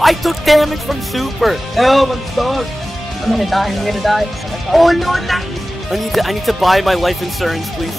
I took damage from super. Help, I'm stuck. I'm gonna die. I'm gonna die. Oh no, nice. I need to I need to buy my life insurance, please.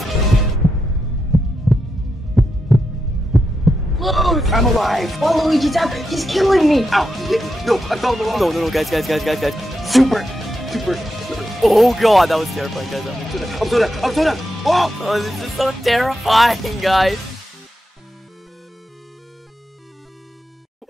I'm alive. Oh, Luigi's out. He's killing me. Ow, he hit me. No, I fell in the wall. No, no, no, guys, guys, guys, guys, guys. Super, super, super. Oh god, that was terrifying, guys. I'm so down. I'm so down. I'm so down. Oh! Oh, this is so terrifying, guys.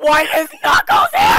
Why is Knuckles here?